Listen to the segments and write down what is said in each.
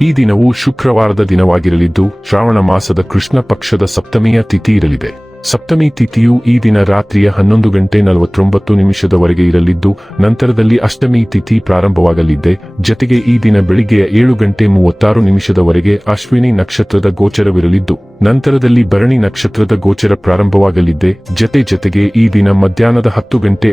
ಈ ದಿನವು ಶುಕ್ರವಾರದ ದಿನವಾಗಿರಲಿದ್ದು ಶ್ರಾವಣ ಮಾಸದ ಕೃಷ್ಣ ಪಕ್ಷದ ಸಪ್ತಮಿಯ ತಿಥಿ ಇರಲಿದೆ. ಸಪ್ತಮಿ ತಿಥಿಯು ಈ ದಿನ ರಾತ್ರಿಯ ಹನ್ನೊಂದು ಗಂಟೆ ನಲವತ್ತೊಂಬತ್ತು ನಿಮಿಷದವರೆಗೆ ಇರಲಿದ್ದು, ನಂತರದಲ್ಲಿ ಅಷ್ಟಮಿ ತಿಥಿ ಪ್ರಾರಂಭವಾಗಲಿದ್ದೆ ಜತೆಗೆ ಈ ದಿನ ಬೆಳಿಗ್ಗೆಯ ಏಳು ಗಂಟೆ ಮೂವತ್ತಾರು ನಿಮಿಷದವರೆಗೆ ಅಶ್ವಿನಿ ನಕ್ಷತ್ರದ ಗೋಚರವಿರಲಿದ್ದು, ನಂತರದಲ್ಲಿ ಭರಣಿ ನಕ್ಷತ್ರದ ಗೋಚರ ಪ್ರಾರಂಭವಾಗಲಿದ್ದೆ ಜತೆ ಜತೆಗೆ ಈ ದಿನ ಮಧ್ಯಾಹ್ನದ ಹತ್ತು ಗಂಟೆ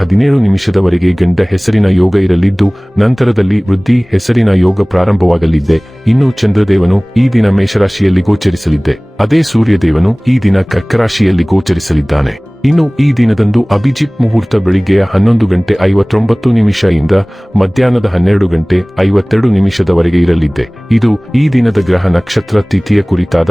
ಹದಿನೇಳು ನಿಮಿಷದವರೆಗೆ ಗಂಡ ಹೆಸರಿನ ಯೋಗ ಇರಲಿದ್ದು, ನಂತರದಲ್ಲಿ ವೃದ್ಧಿ ಹೆಸರಿನ ಯೋಗ ಪ್ರಾರಂಭವಾಗಲಿದ್ದೆ ಇನ್ನು ಚಂದ್ರದೇವನು ಈ ದಿನ ಮೇಷರಾಶಿಯಲ್ಲಿ ಗೋಚರಿಸಲಿದ್ದೆ ಅದೇ ಸೂರ್ಯದೇವನು ಈ ದಿನ ಕರ್ಕರಾಶಿಯಲ್ಲಿ ಗೋಚರಿಸಲಿದ್ದಾನೆ. ಇನ್ನು ಈ ದಿನದಂದು ಅಭಿಜಿತ್ ಮುಹೂರ್ತ ಬೆಳಿಗ್ಗೆಯ ಹನ್ನೊಂದು ಗಂಟೆ ಐವತ್ತೊಂಬತ್ತು ನಿಮಿಷ ಇಂದ ಮಧ್ಯಾಹ್ನದ ಹನ್ನೆರಡು ಗಂಟೆ ಐವತ್ತೆರಡು ನಿಮಿಷದವರೆಗೆ ಇರಲಿದ್ದೆ. ಇದು ಈ ದಿನದ ಗ್ರಹ ನಕ್ಷತ್ರ ತಿಥಿಯ ಕುರಿತಾದ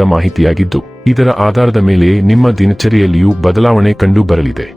ಮಾಹಿತಿಯಾಗಿದ್ದು, ಇದರ ಆಧಾರದ ಮೇಲೆ ನಿಮ್ಮ ದಿನಚರಿಯಲ್ಲಿಯೂ ಬದಲಾವಣೆ ಕಂಡು ಬರಲಿದೆ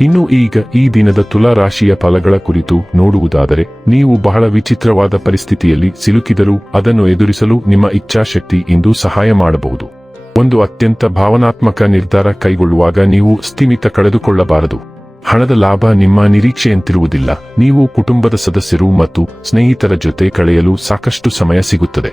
ಇನ್ನು ಈಗ ಈ ದಿನದ ತುಲಾ ರಾಶಿಯ ಫಲಗಳ ಕುರಿತು ನೋಡುವುದಾದರೆ, ನೀವು ಬಹಳ ವಿಚಿತ್ರವಾದ ಪರಿಸ್ಥಿತಿಯಲ್ಲಿ ಸಿಲುಕಿದರೂ ಅದನ್ನು ಎದುರಿಸಲು ನಿಮ್ಮ ಇಚ್ಛಾಶಕ್ತಿ ಇಂದು ಸಹಾಯ ಮಾಡಬಹುದು. ಒಂದು ಅತ್ಯಂತ ಭಾವನಾತ್ಮಕ ನಿರ್ಧಾರ ಕೈಗೊಳ್ಳುವಾಗ ನೀವು ಸ್ಥಿಮಿತ ಕಳೆದುಕೊಳ್ಳಬಾರದು. ಹಣದ ಲಾಭ ನಿಮ್ಮ ನಿರೀಕ್ಷೆಯಂತಿರುವುದಿಲ್ಲ. ನೀವು ಕುಟುಂಬದ ಸದಸ್ಯರು ಮತ್ತು ಸ್ನೇಹಿತರ ಜೊತೆ ಕಳೆಯಲು ಸಾಕಷ್ಟು ಸಮಯ ಸಿಗುತ್ತದೆ.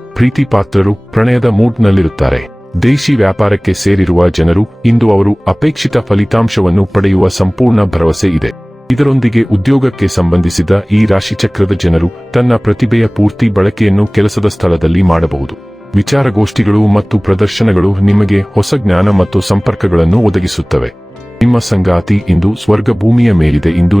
ಪ್ರೀತಿ ಪಾತ್ರರು ಪ್ರಣಯದ ಮೂಡ್ನಲ್ಲಿರುತ್ತಾರೆ. ದೇಶಿ ವ್ಯಾಪಾರಕ್ಕೆ ಸೇರಿರುವ ಜನರು ಇಂದು ಅವರು ಅಪೇಕ್ಷಿತ ಫಲಿತಾಂಶವನ್ನು ಪಡೆಯುವ ಸಂಪೂರ್ಣ ಭರವಸೆ ಇದೆ. ಇದರೊಂದಿಗೆ ಉದ್ಯೋಗಕ್ಕೆ ಸಂಬಂಧಿಸಿದ ಈ ರಾಶಿಚಕ್ರದ ಜನರು ತನ್ನ ಪ್ರತಿಭೆಯ ಪೂರ್ತಿ ಬಳಕೆಯನ್ನು ಕೆಲಸದ ಸ್ಥಳದಲ್ಲಿ ಮಾಡಬಹುದು. ವಿಚಾರಗೋಷ್ಠಿಗಳು ಮತ್ತು ಪ್ರದರ್ಶನಗಳು ನಿಮಗೆ ಹೊಸ ಜ್ಞಾನ ಮತ್ತು ಸಂಪರ್ಕಗಳನ್ನು ಒದಗಿಸುತ್ತವೆ. ನಿಮ್ಮ ಸಂಗಾತಿ ಇಂದು ಸ್ವರ್ಗ ಭೂಮಿಯ ಮೇಲಿದೆ ಎಂದು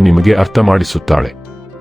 ನಿಮಗೆ ಅರ್ಥ ಮಾಡಿಸುತ್ತಾಳೆ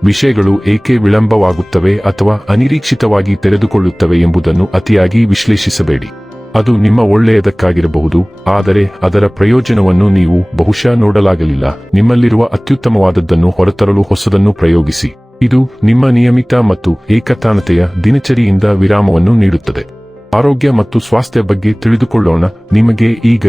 ವಿಷಯಗಳು ಏಕೆ ವಿಳಂಬವಾಗುತ್ತವೆ ಅಥವಾ ಅನಿರೀಕ್ಷಿತವಾಗಿ ತೆರೆದುಕೊಳ್ಳುತ್ತವೆ ಎಂಬುದನ್ನು ಅತಿಯಾಗಿ ವಿಶ್ಲೇಷಿಸಬೇಡಿ. ಅದು ನಿಮ್ಮ ಒಳ್ಳೆಯದಕ್ಕಾಗಿರಬಹುದು, ಆದರೆ ಅದರ ಪ್ರಯೋಜನವನ್ನು ನೀವು ಬಹುಶಃ ನೋಡಲಾಗಲಿಲ್ಲ. ನಿಮ್ಮಲ್ಲಿರುವ ಅತ್ಯುತ್ತಮವಾದದ್ದನ್ನು ಹೊರತರಲು ಹೊಸದನ್ನು ಪ್ರಯೋಗಿಸಿ. ಇದು ನಿಮ್ಮ ನಿಯಮಿತ ಮತ್ತು ಏಕತಾನತೆಯ ದಿನಚರಿಯಿಂದ ವಿರಾಮವನ್ನು ನೀಡುತ್ತದೆ. ಆರೋಗ್ಯ ಮತ್ತು ಸ್ವಾಸ್ಥ್ಯ ಬಗ್ಗೆ ತಿಳಿದುಕೊಳ್ಳೋಣ. ನಿಮಗೆ ಈಗ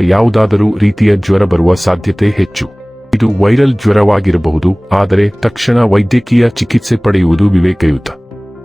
ಯಾವುದಾದರೂ ರೀತಿಯ ಜ್ವರ ಬರುವ ಸಾಧ್ಯತೆ ಹೆಚ್ಚು. ಇದು ವೈರಲ್ ಜ್ವರವಾಗಿರಬಹುದು, ಆದರೆ ತಕ್ಷಣ ವೈದ್ಯಕೀಯ ಚಿಕಿತ್ಸೆ ಪಡೆಯುವುದು ವಿವೇಕಯುತ.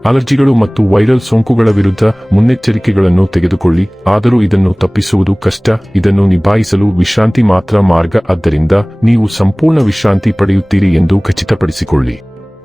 ಅಲರ್ಜಿಗಳು ಮತ್ತು ವೈರಲ್ ಸೋಂಕುಗಳ ವಿರುದ್ಧ ಮುನ್ನೆಚ್ಚರಿಕೆಗಳನ್ನು ತೆಗೆದುಕೊಳ್ಳಿ, ಆದರೂ ಇದನ್ನು ತಪ್ಪಿಸುವುದು ಕಷ್ಟ, ಇದನ್ನು ನಿಭಾಯಿಸಲು ವಿಶ್ರಾಂತಿ ಮಾತ್ರ ಮಾರ್ಗ, ಆದ್ದರಿಂದ ನೀವು ಸಂಪೂರ್ಣ ವಿಶ್ರಾಂತಿ ಪಡೆಯುತ್ತೀರಿ ಎಂದು ಖಚಿತಪಡಿಸಿಕೊಳ್ಳಿ.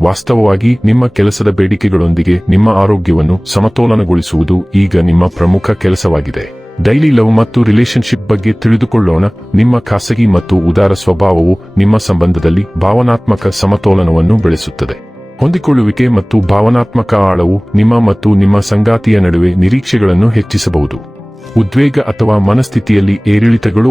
ವಾಸ್ತವವಾಗಿ ನಿಮ್ಮ ಕೆಲಸದ ಬೇಡಿಕೆಗಳೊಂದಿಗೆ ನಿಮ್ಮ ಆರೋಗ್ಯವನ್ನು ಸಮತೋಲನಗೊಳಿಸುವುದು ಈಗ ನಿಮ್ಮ ಪ್ರಮುಖ ಕೆಲಸವಾಗಿದೆ. ಡೈಲಿ ಲವ್ ಮತ್ತು ರಿಲೇಶನ್ಶಿಪ್ ಬಗ್ಗೆ ತಿಳಿದುಕೊಳ್ಳೋಣ. ನಿಮ್ಮ ಖಾಸಗಿ ಮತ್ತು ಉದಾರ ಸ್ವಭಾವವು ನಿಮ್ಮ ಸಂಬಂಧದಲ್ಲಿ ಭಾವನಾತ್ಮಕ ಸಮತೋಲನವನ್ನು ಬೆಳೆಸುತ್ತದೆ. ಹೊಂದಿಕೊಳ್ಳುವಿಕೆ ಮತ್ತು ಭಾವನಾತ್ಮಕ ಆಳವು ನಿಮ್ಮ ಮತ್ತು ನಿಮ್ಮ ಸಂಗಾತಿಯ ನಡುವೆ ನಿರೀಕ್ಷೆಗಳನ್ನು ಹೆಚ್ಚಿಸಬಹುದು. ಉದ್ವೇಗ ಅಥವಾ ಮನಸ್ಥಿತಿಯಲ್ಲಿ ಏರಿಳಿತಗಳು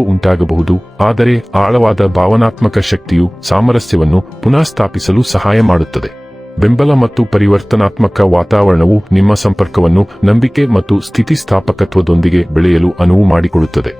ಉಂಟಾಗಬಹುದು, ಆದರೆ ಆಳವಾದ ಭಾವನಾತ್ಮಕ ಶಕ್ತಿಯು ಸಾಮರಸ್ಯವನ್ನು ಪುನಃಸ್ಥಾಪಿಸಲು ಸಹಾಯ ಮಾಡುತ್ತದೆ. ಬೆಂಬಲ ಮತ್ತು ಪರಿವರ್ತನಾತ್ಮಕ ವಾತಾವರಣವು ನಿಮ್ಮ ಸಂಪರ್ಕವನ್ನು ನಂಬಿಕೆ ಮತ್ತು ಸ್ಥಿತಿಸ್ಥಾಪಕತ್ವದೊಂದಿಗೆ ಬೆಳೆಯಲು ಅನುವು ಮಾಡಿಕೊಡುತ್ತದೆ.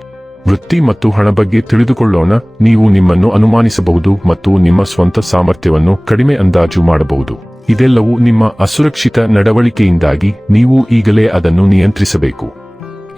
ವೃತ್ತಿ ಮತ್ತು ಹಣ ಬಗ್ಗೆ ತಿಳಿದುಕೊಳ್ಳೋಣ, ನೀವು ನಿಮ್ಮನ್ನು ಅನುಮಾನಿಸಬಹುದು ಮತ್ತು ನಿಮ್ಮ ಸ್ವಂತ ಸಾಮರ್ಥ್ಯವನ್ನು ಕಡಿಮೆ ಅಂದಾಜು ಮಾಡಬಹುದು. ಇದೆಲ್ಲವೂ ನಿಮ್ಮ ಅಸುರಕ್ಷಿತ ನಡವಳಿಕೆಯಿಂದಾಗಿ ನೀವು ಈಗಲೇ ಅದನ್ನು ನಿಯಂತ್ರಿಸಬೇಕು.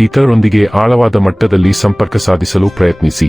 ಇತರರೊಂದಿಗೆ ಆಳವಾದ ಮಟ್ಟದಲ್ಲಿ ಸಂಪರ್ಕ ಸಾಧಿಸಲು ಪ್ರಯತ್ನಿಸಿ.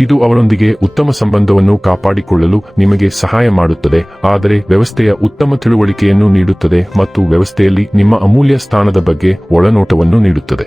ಇದು ಅವರೊಂದಿಗೆ ಉತ್ತಮ ಸಂಬಂಧವನ್ನು ಕಾಪಾಡಿಕೊಳ್ಳಲು ನಿಮಗೆ ಸಹಾಯ ಮಾಡುತ್ತದೆ, ಆದರೆ ವ್ಯವಸ್ಥೆಯ ಉತ್ತಮ ತಿಳುವಳಿಕೆಯನ್ನು ನೀಡುತ್ತದೆ ಮತ್ತು ವ್ಯವಸ್ಥೆಯಲ್ಲಿ ನಿಮ್ಮ ಅಮೂಲ್ಯ ಸ್ಥಾನದ ಬಗ್ಗೆ ಒಳನೋಟವನ್ನು ನೀಡುತ್ತದೆ.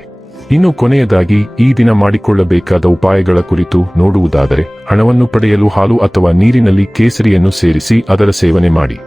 ಇನ್ನು ಕೊನೆಯದಾಗಿ, ಈ ದಿನ ಮಾಡಿಕೊಳ್ಳಬೇಕಾದ ಉಪಾಯಗಳ ಕುರಿತು ನೋಡುವುದಾದರೆ, ಹಣವನ್ನು ಪಡೆಯಲು ಹಾಲು ಅಥವಾ ನೀರಿನಲ್ಲಿ ಕೇಸರಿಯನ್ನು ಸೇರಿಸಿ ಅದರ ಸೇವನೆ ಮಾಡಿ.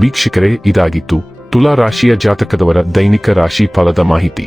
ವೀಕ್ಷಕರೇ, ಇದಾಗಿತ್ತು. ತುಲಾ ರಾಶಿಯ ಜಾತಕದವರ ದೈನಿಕ ರಾಶಿ ಫಲದ ಮಾಹಿತಿ.